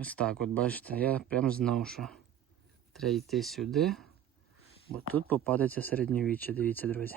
Ось так, от бачите, я прям знав, що треба йти сюди, бо тут попадеться середньовіччя, дивіться, друзі.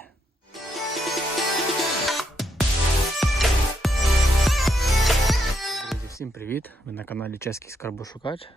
Друзі, всім привіт! Ви на каналі Чеський Скарбошукач.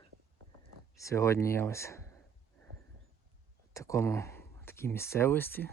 Сьогодні я ось в такому в такій місцевості.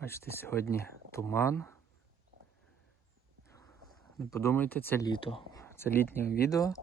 Бачите, сьогодні туман. Не подумайте, це літо. Це літнє відео,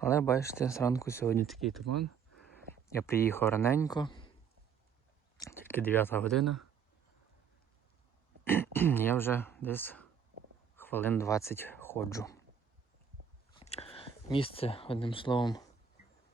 але бачите, зранку сьогодні такий туман. Я приїхав раненько, тільки 9 година. Я вже десь хвилин 20 ходжу. Місце, одним словом,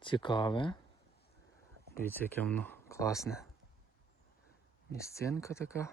цікаве. Дивіться, яке воно класне. Місцинка така.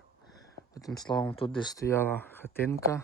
Одним словом, тут десь стояла хатинка.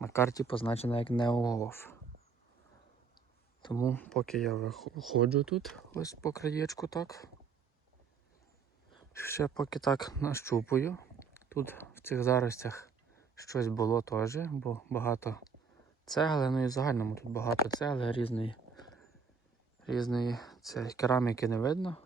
На карті позначена як Неогоф. Тому поки я виходжу тут, ось по краєчку так. Ще поки так нащупую. Тут в цих заростях щось було теж, бо багато цегли, ну і в загальному тут багато цегли різної, різної це, кераміки не видно.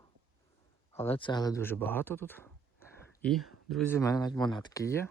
Але цегли дуже багато тут. І, друзі, в мене навіть монетки є.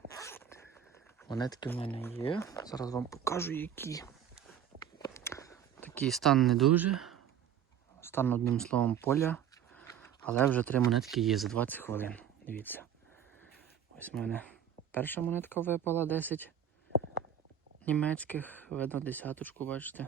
Монетки в мене є. Зараз вам покажу які. Такий стан не дуже. Стан одним словом поля. Але вже три монетки є за 20 хвилин. Дивіться. Ось в мене перша монетка випала 10 німецьких. Видно десяточку, бачите.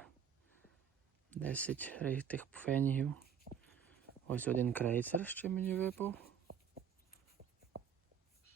10 тих пфенігів. Ось один крейцер ще мені випав.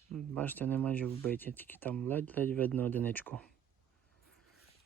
Бачите, вони майже вбиті, тільки там ледь-ледь видно одиничку.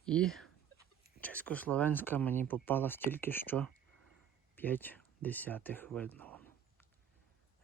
І чеськословенська мені попала стільки що 5 десятих видно.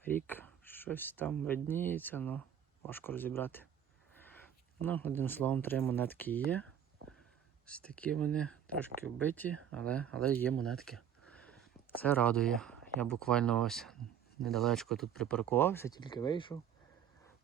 Рік щось там видніється, але важко розібрати. Ну, одним словом, три монетки є. Ось такі вони трошки вбиті, але, але є монетки. Це радує. Я буквально ось недалечко тут припаркувався, тільки вийшов.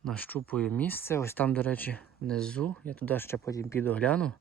Нащупую місце. Ось там, до речі, внизу. Я туди ще потім піду гляну.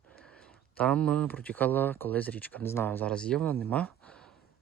Там е, протікала колись річка. Не знаю, зараз є вона, нема.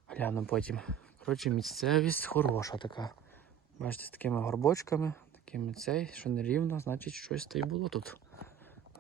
Гляну потім. Коротше, місцевість хороша така. Бачите, з такими горбочками, такими цей, що не рівно, значить щось та й було тут.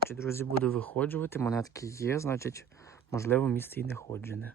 Чи, друзі, буду виходжувати, монетки є, значить, можливо, місце і не ходжене.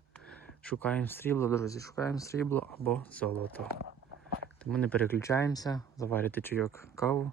Шукаємо срібло, друзі, шукаємо срібло або золото. Тому не переключаємося, заварюйте чайок каву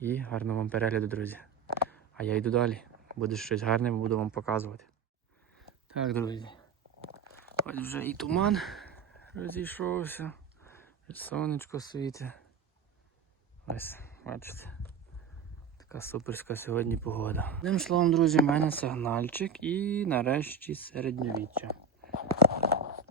і гарного вам перегляду, друзі. А я йду далі. Буде щось гарне, буду вам показувати. Так, друзі. Ось вже і туман розійшовся. І сонечко світить. Ось, бачите. Така суперська сьогодні погода. Одним словом, друзі, в мене сигнальчик і нарешті середньовіччя.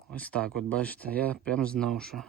Ось так, от бачите, я прям знав, що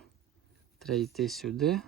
треба йти сюди,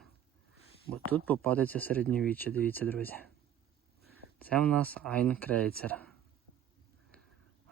бо тут попадеться середньовіччя, дивіться, друзі. Це в нас Айн Крейцер.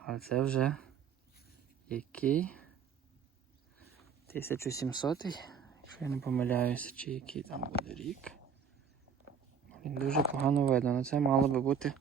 А це вже який? 1700, якщо я не помиляюся, чи який там буде рік. Він дуже погано видно, але це мало би бути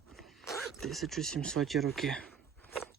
1700 роки.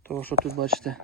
Того, що тут, бачите,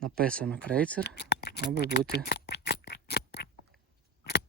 написано крейцер, мав би бути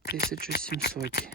1700.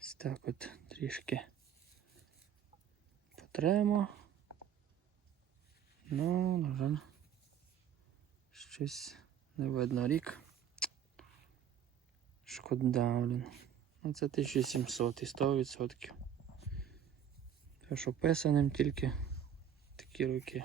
Ось так от трішки потремо. Ну, на жаль, щось не видно рік. Шкода, блін. Ну це 1700 і 100%. Те, що писаним тільки такі роки.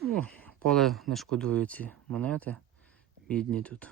Ну, поле не шкодує ці монети. Мідні тут.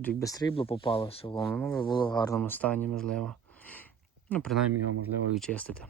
Тут якби срібло попалося, воно би було в гарному стані, можливо. Ну, принаймні його можливо відчистити.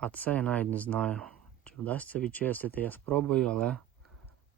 А це я навіть не знаю. Чи вдасться відчистити, я спробую, але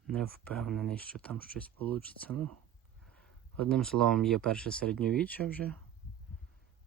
не впевнений, що там щось вийде. Ну, одним словом, є перше середньовіччя вже.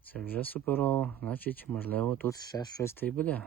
Це вже суперово. Значить, можливо, тут ще щось та й буде.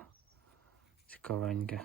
Цікавеньке.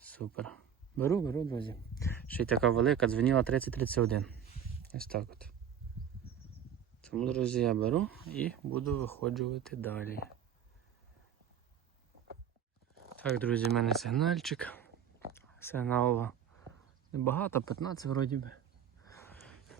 Супер. Беру, беру, друзі. Ще й така велика, дзвоніла 3031. Ось так от. Тому, друзі, я беру і буду виходжувати далі. Так, друзі, в мене сигнальчик. Сигналу небагато, 15 вроді би.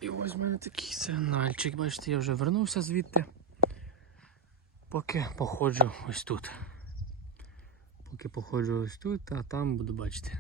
І ось в мене такий сигнальчик. Бачите, я вже вернувся звідти. Поки походжу ось тут. Поки походжу ось тут, а там буду бачити.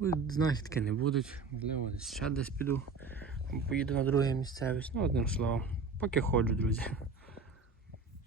Знахідки не будуть, можливо, десь ще десь піду. Поїду на друге місцевість. Ну, одним словом, поки ходжу, друзі.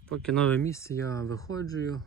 Поки нове місце я виходжу.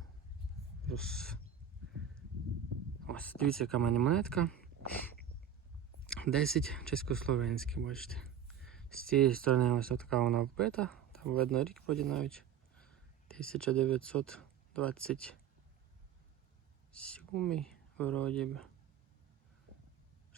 Роз... Ось, дивіться, яка в мене монетка. 10 чеськословенських, бачите. З цієї сторони ось така вона вбита. Там видно рік вроді навіть. 1927 вроді би.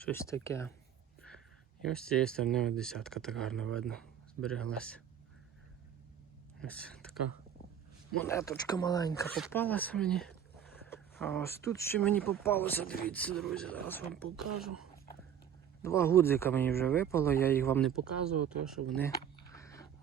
Щось таке. І ось з цієї сторони десятка так гарно видно. Збереглася. Ось така монеточка маленька попалася мені. А ось тут ще мені попалося, дивіться, друзі, зараз вам покажу. Два гудзика мені вже випало, я їх вам не показував, тому що вони,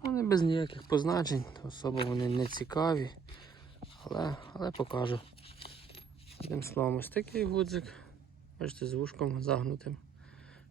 вони без ніяких позначень, особо вони не цікаві. Але, але покажу. Одним словом, ось такий гудзик. Бачите, з вушком загнутим.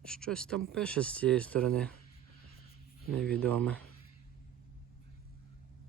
Щось там пише з цієї сторони. Невідоме.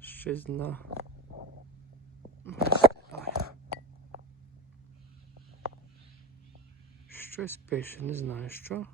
Щось на. Щось пише, не знаю що.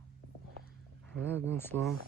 Але одним словом.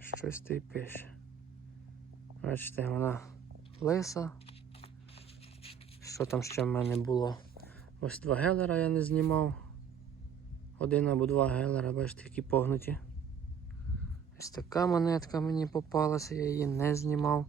Щось й пише. Бачите, вона лиса. Що там ще в мене було? Ось два гелера я не знімав. Один або два гелера, бачите, які погнуті. Ось така монетка мені попалася, я її не знімав.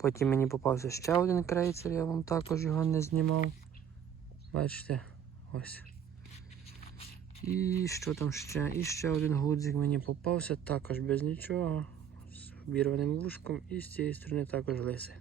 Потім мені попався ще один крейцер, я вам також його не знімав. Бачите, ось. І що там ще? І ще один гудзик мені попався, також без нічого. З обірваним вушком і з цієї сторони також лиси.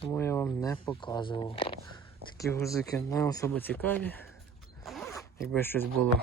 Тому я вам не показував. Такі гудзики не особо цікаві. Якби щось було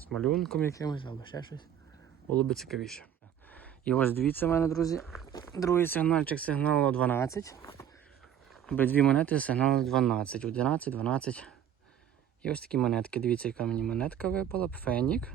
з малюнком якимось або ще щось, було б цікавіше. І ось дивіться в мене, друзі. Другий сигнальчик сигналу 12. Обидві монети сигналу 12, 11, 12. І ось такі монетки. Дивіться, яка мені монетка випала, пфенік.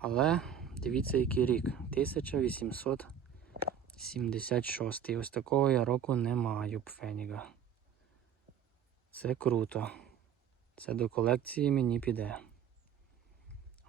Але дивіться, який рік. 1876. Ось такого я року не маю пфеніга. Це круто. Це до колекції мені піде.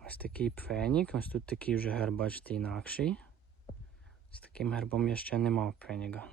Ось такий пфенік. Ось тут такий вже герб, бачите, інакший. З таким гербом я ще не мав пфеніга.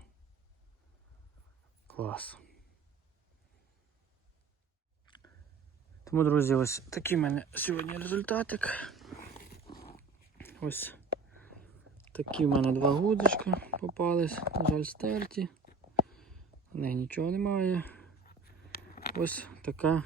Клас. Тому, друзі, ось такий в мене сьогодні результатик. Ось такі в мене два гудочка попались, на жаль, стерті. В них нічого немає. Ось така,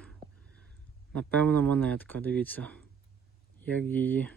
напевно, монетка. Дивіться, як її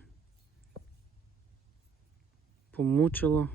помучило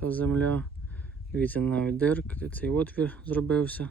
та земля. Дивіться, навіть дирк, цей отвір зробився.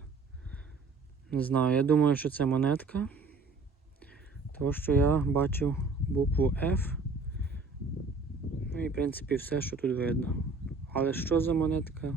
Не знаю, я думаю, що це монетка. Тому що я бачив букву F. Ну і в принципі все, що тут видно. Але що за монетка,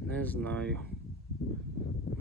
не знаю.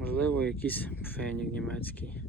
Можливо, якийсь фенік німецький.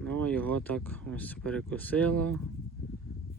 Ну, його так ось перекосило,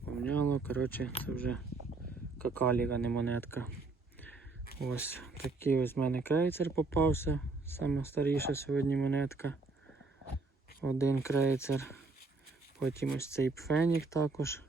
помняло. Коротше, це вже какаліга, не монетка. Ось такий ось в мене крейцер попався. Саме старіша сьогодні монетка. Один крейцер. Потім ось цей пфенік також.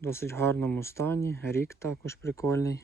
В досить гарному стані. Рік також прикольний.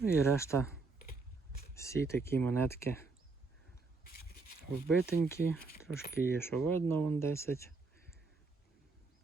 Ну і решта всі такі монетки вбитенькі. Трошки є, що видно, вон 10.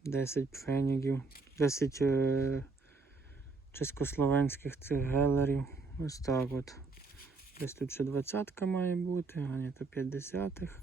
10 пфенігів. 10 е чеськословенських цих гелерів. Ось так от. Десь тут ще 20 має бути, а ні, то 50-х.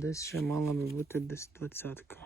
Десь ще мала би бути десь 20-ка.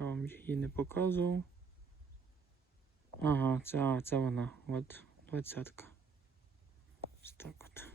Я вам її не показував. Ага, це, а, це вона. От 20-ка. Ось так от.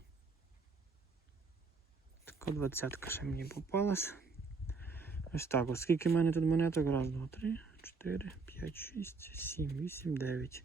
Така 20-ка ще мені попалась. Ось так, ось скільки в мене тут монеток? Раз, два, три, чотири, п'ять, шість, сім, вісім, дев'ять.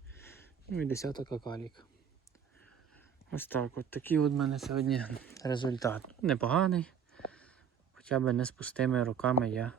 Ну і десята какалік. Ось так, от такий от мене сьогодні результат. Непоганий. Хоча б не з пустими руками я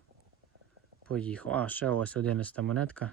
поїхав. А, ще ось 11 монетка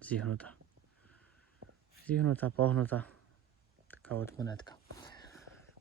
зігнута. Зігнута, погнута. Така от монетка.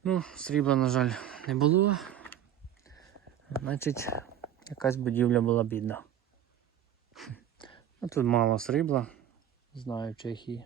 Ну, срібла, на жаль, не було. Значить, якась будівля була бідна. Ну, тут мало срібла. Знаю в Чехії.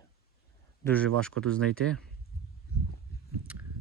Дуже важко тут знайти.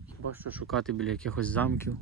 Хіба що шукати біля якихось замків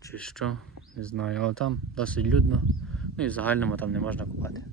чи що, не знаю, але там досить людно, ну і в загальному там не можна купати.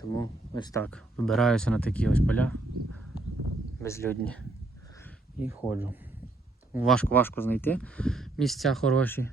Тому ось так. Вибираюся на такі ось поля безлюдні і ходжу. Важко-важко знайти місця хороші,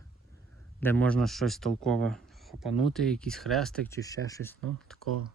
де можна щось толкове хапанути, якийсь хрестик чи ще щось. Ну, такого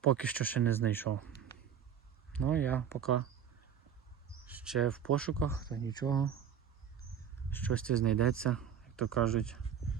поки що ще не знайшов. Ну я поки ще в пошуках, то нічого. Щось знайдеться, як то кажуть.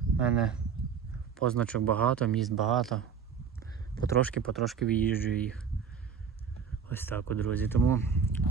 У мене позначок багато, міст багато. Потрошки-потрошки виїжджую їх. Ось так, от, друзі. Тому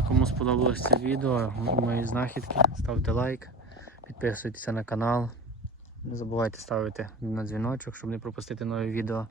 кому сподобалось це відео, мої знахідки, ставте лайк, підписуйтесь на канал. Не забувайте ставити на дзвіночок, щоб не пропустити нові відео.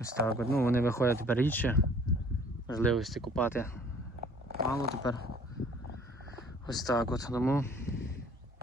Ось так. Ну, вони виходять тепер рідше. Можливості купати мало тепер. Ось так от. Тому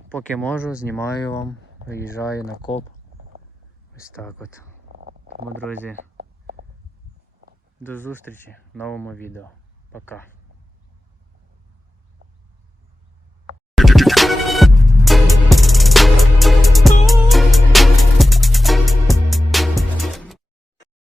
поки можу, знімаю вам, виїжджаю на коп. Ось так от. Тому, друзі, до зустрічі в новому відео. Пока.